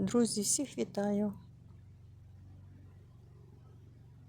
Друзі, всіх вітаю.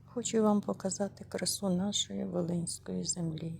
Хочу вам показати красу нашої Волинської землі.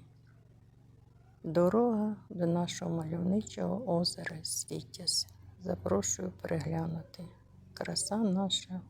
Дорога до нашого мальовничого озера Світязь. Запрошую переглянути. Краса наша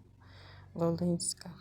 Волинська.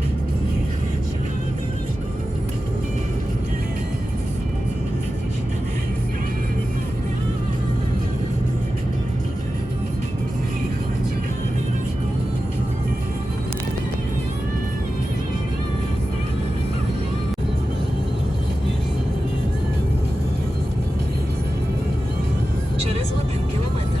Через один кілометр.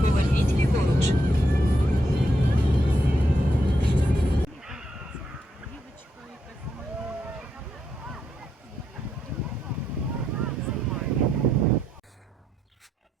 Поверніть ліворуч.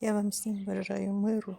Я вам всім бажаю миру,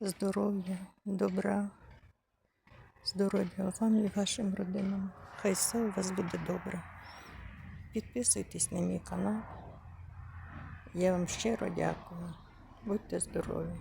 здоров'я, добра, здоров'я вам і вашим родинам. Хай все у вас буде добре. Підписуйтесь на мій канал. Я вам щиро дякую. Будьте здорові!